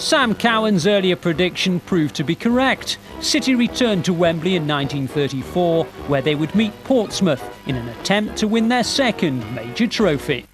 Sam Cowan's earlier prediction proved to be correct. City returned to Wembley in 1934, where they would meet Portsmouth in an attempt to win their second major trophy.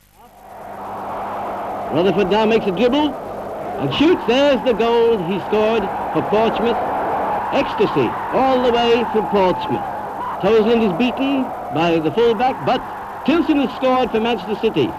Rutherford now makes a dribble and shoots. There's the goal he scored for Portsmouth. Ecstasy all the way from Portsmouth. Toseland is beaten by the fullback, but Tilson has scored for Manchester City.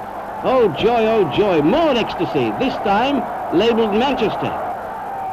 Oh joy, oh joy, more ecstasy, this time labelled Manchester.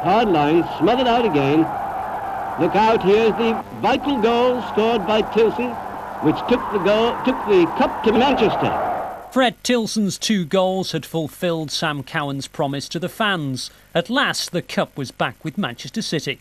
Hard line, smothered out again. Look out, here's the vital goal scored by Tilson, which took the goal, took the cup to Manchester. Fred Tilson's two goals had fulfilled Sam Cowan's promise to the fans. At last, the cup was back with Manchester City.